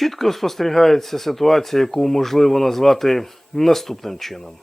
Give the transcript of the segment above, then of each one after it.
Чітко спостерігається ситуація, яку можливо назвати наступним чином.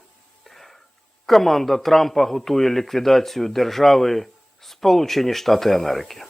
Команда Трампа готує ліквідацію держави Сполучені Штати Америки.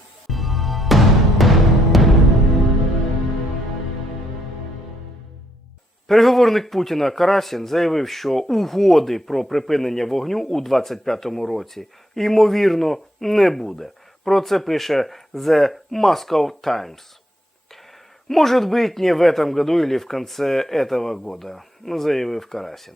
Переговорник Путіна Карасін заявив, що угоди про припинення вогню у 2025 році ймовірно не буде. Про це пише The Moscow Times. Может быть, не в этом году или в конце этого года, заявив Карасін.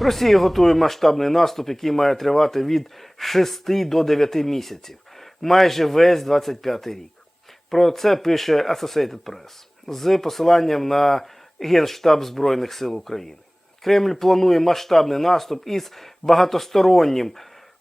Росія готує масштабний наступ, який має тривати від 6 до 9 місяців, майже весь 25 рік. Про це пише Associated Press з посиланням на Генштаб Збройних сил України. Кремль планує масштабний наступ із багатостороннім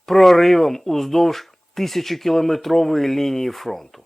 проривом уздовж тисячокілометрової лінії фронту.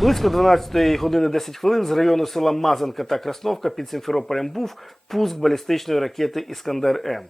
Близько 12 години 10 хвилин з району села Мазанка та Красновка під Сімферополем був пуск балістичної ракети Іскандер М.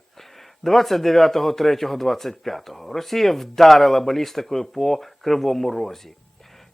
29.3.25 Росія вдарила балістикою по Кривому Розі.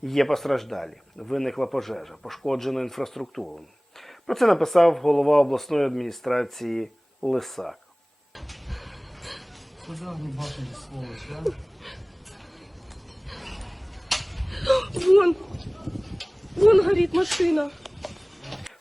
Є постраждалі. Виникла пожежа, пошкоджено інфраструктуру. Про це написав голова обласної адміністрації Лисак. Глубокий сволочь, а? Вон, вон горит машина.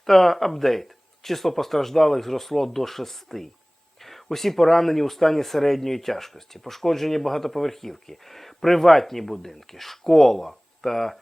Та апдейт. Число постраждалих зросло до шести. Усі поранені у стані середньої тяжкості, пошкоджені багатоповерхівки, приватні будинки, школа та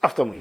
автомобіль.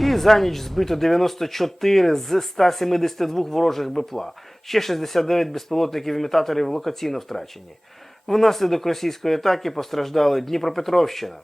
І за ніч збито 94 з 172 ворожих БПЛА. Ще 69 безпілотників-імітаторів локаційно втрачені. Внаслідок російської атаки постраждали Дніпропетровщина,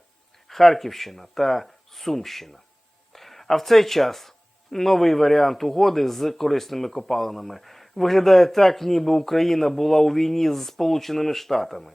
Харківщина та Сумщина. А в цей час новий варіант угоди з корисними копалинами виглядає так, ніби Україна була у війні з Сполученими Штатами,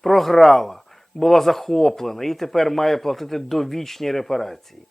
програла, була захоплена і тепер має платити довічні репарації.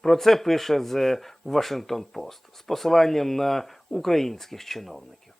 Про це пише The Washington Post з посиланням на українських чиновників.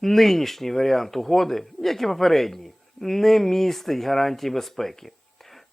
Нинішній варіант угоди, як і попередній, не містить гарантій безпеки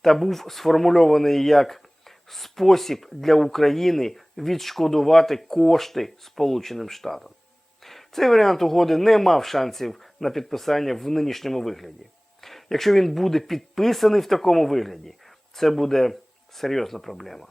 та був сформульований як спосіб для України відшкодувати кошти Сполученим Штатам. Цей варіант угоди не мав шансів на підписання в нинішньому вигляді. Якщо він буде підписаний в такому вигляді, це буде серйозна проблема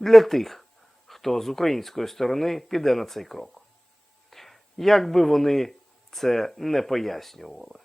для тих, хто з української сторони піде на цей крок. Як би вони це не пояснювали.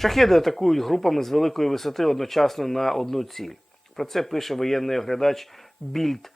Шахеди атакують групами з великої висоти одночасно на одну ціль. Про це пише воєнний оглядач Більд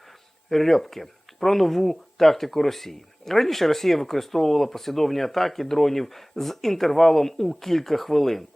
Рьопке про нову тактику Росії. Раніше Росія використовувала послідовні атаки дронів з інтервалом у кілька хвилин.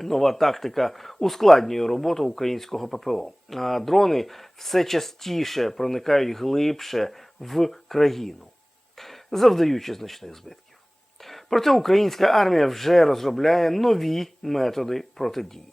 Нова тактика ускладнює роботу українського ППО. А дрони все частіше проникають глибше в країну, завдаючи значних збитків. Проте українська армія вже розробляє нові методи протидії.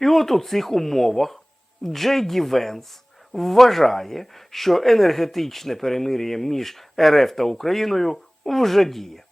І от у цих умовах Джей Ді Венс вважає, що енергетичне перемир'я між РФ та Україною вже діє.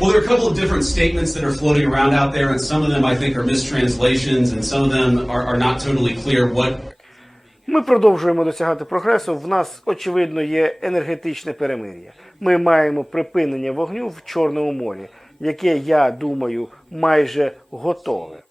Well, there are a couple of different statements that are floating around out there, and some of them I think are mistranslations, and some of them are, are not totally clear what Ми продовжуємо досягати прогресу. В нас, очевидно, є енергетичне перемир'я. Ми маємо припинення вогню в Чорному морі, яке, я думаю, майже готове.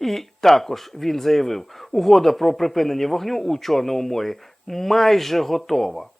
І також він заявив, угода про припинення вогню у Чорному морі майже готова.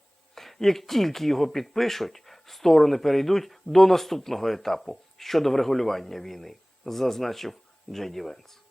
Як тільки його підпишуть, сторони перейдуть до наступного етапу щодо врегулювання війни, зазначив Джеді Венс.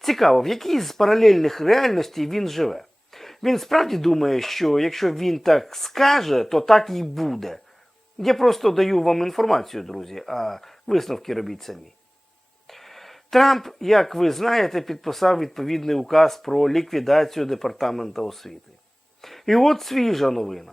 Цікаво, в якій з паралельних реальностей він живе. Він справді думає, що якщо він так скаже, то так і буде. Я просто даю вам інформацію, друзі, а висновки робіть самі. Трамп, як ви знаєте, підписав відповідний указ про ліквідацію департамента освіти. І от свіжа новина.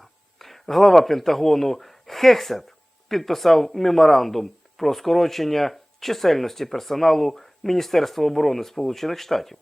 Глава Пентагону Хексет підписав меморандум про скорочення чисельності персоналу Міністерства оборони Сполучених Штатів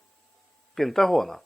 Пентагона.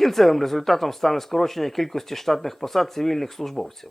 Кінцевим результатом стане скорочення кількості штатних посад цивільних службовців.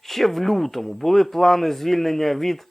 Ще в лютому були плани звільнення від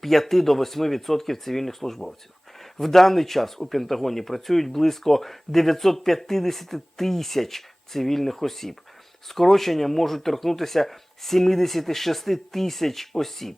5 до 8% цивільних службовців. В даний час у Пентагоні працюють близько 950 тисяч цивільних осіб. Скорочення можуть торкнутися 76 тисяч осіб.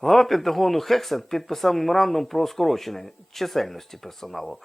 Глава Пентагону Хексет підписав меморандум про скорочення чисельності персоналу.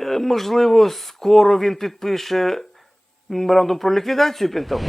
Е, Можливо, скоро він підпише меморандум про ліквідацію Пентагону.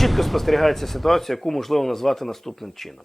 Чітко спостерігається ситуація, яку можливо назвати наступним чином.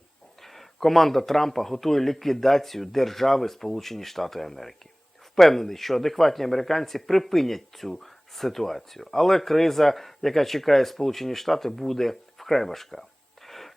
Команда Трампа готує ліквідацію держави Сполучені Штати Америки. Впевнений, що адекватні американці припинять цю ситуацію, але криза, яка чекає Сполучені Штати, буде вкрай важка.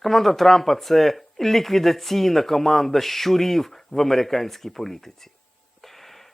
Команда Трампа це ліквідаційна команда щурів в американській політиці.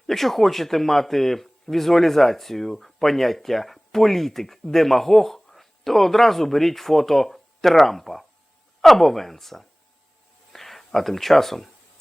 Якщо хочете мати візуалізацію поняття політик-демагог, то одразу беріть фото Трампа або Венса. А тим часом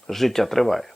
життя триває,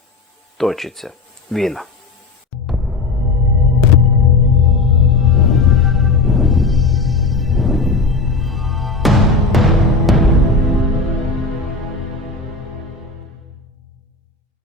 точиться війна.